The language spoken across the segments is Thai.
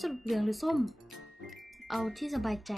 สรุปเหลืองหรือส้ม เอาที่สบายใจ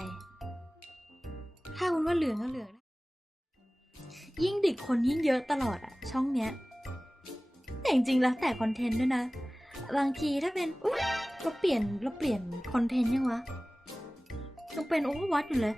ถ้าคุณว่าเหลืองก็เหลือง ยิ่งดึกคนยิ่งเยอะตลอดอะช่องเนี้ย แต่จริงๆแล้วแต่คอนเทนต์ด้วยนะ บางทีถ้าเป็นอุ๊ยเราเปลี่ยนเราเปลี่ยนคอนเทนต์ยังวะยังเป็นโอเวอร์วัตอยู่เลย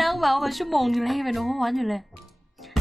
นั่งเมาส์มาชั่วโมงนึงแล้วยังเป็นโอเวอร์วัตอยู่เลย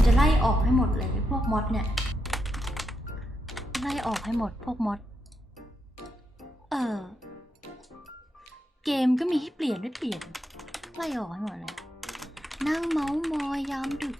จะไล่ออกให้หมดเลยพวกมอดเนี่ย ไล่ออกให้หมดพวกมอด เกมก็มีให้เปลี่ยนด้วยเปลี่ยนไล่ออกให้หมดเลย นั่งเมาส์มอยยามดึก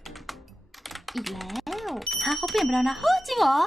อีกแล้วฮะเขาเปลี่ยนไปแล้วนะเฮ้ยจริงเหรอ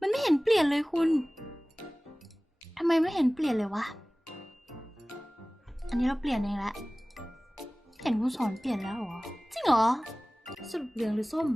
มันไม่เห็นเปลี่ยนเลยคุณทำไมไม่เห็นเปลี่ยนเลยวะ อันนี้เราเปลี่ยนเองละเห็นคุณสอนเปลี่ยนแล้วเหรอ จริงเหรอ สรุปเหลืองหรือส้ม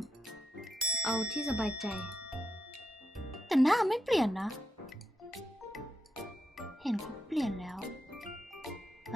เอาที่สบายใจ แต่หน้าไม่เปลี่ยนนะ เห็นเข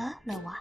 เอะเหรอวะ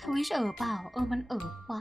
ทวิชเออเปล่า เออมันเออวะ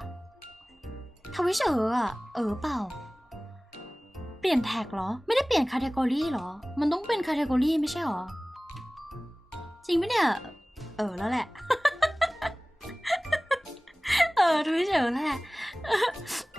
ทวิชเอออะเออเปล่า เปลี่ยนแท็กเหรอ ไม่ได้เปลี่ยนคาเทกอรี่เหรอ มันต้องเป็นคาเทกอรี่ไม่ใช่เหรอ จริงไหมเนี่ย เออแล้วแหละ เออทวิชเออแล้วแหละ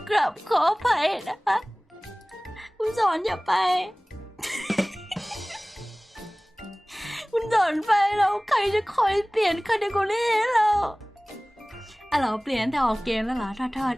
กลับขออภัยนะคะคุณสอนอย่าไป คุณสอนไปแล้วใครจะคอยเปลี่ยนคาเทกรี่ให้เราอะเหราเปลี่ยนแต่ออกเกมแล้วเหรอทอดทอด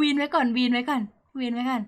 วีนไว้ก่อนวีนไว้ก่อนวีนไว้ก่อน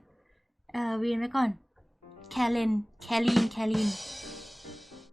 เอ่อวีนไว้ก่อน แคเลนแคลีนแคลีน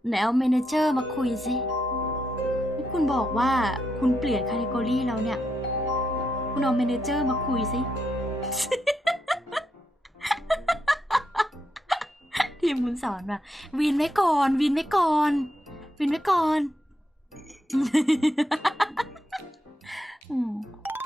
ไหนเอาเมนเจอร์มาคุยสิคุณบอกว่าคุณเปลี่ยนคาเทกรี่แล้วเนี่ย คุณเอาเมนเจอร์มาคุยสิ มคุณสอนแบบวีนไว้ก่อนวีนไว้ก่อนวีนไว้ก่อน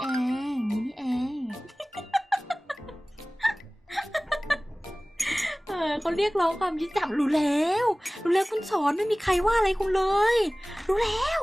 เองนี่เองเออเขาเรียกร้องความยุติธรรมรู้แล้ว รู้แล้วคุณสอนไม่มีใครว่าอะไรคุณเลย รู้แล้ว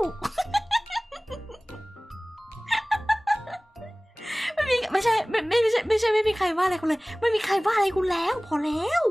ไม่มีไม่ใช่ไม่ไม่ใช่ไม่ใช่ไม่มีใครว่าอะไรคุณเลย ไม่มีใครว่าอะไรคุณแล้ว พอแล้ว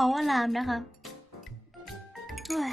อลอะลามนะคะเฮ้ย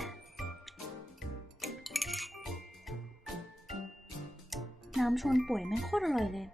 น้ำชวนป่วยแม่งโคตรอร่อยเลย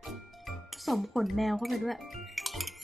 สมขนแมวเข้าไปด้วย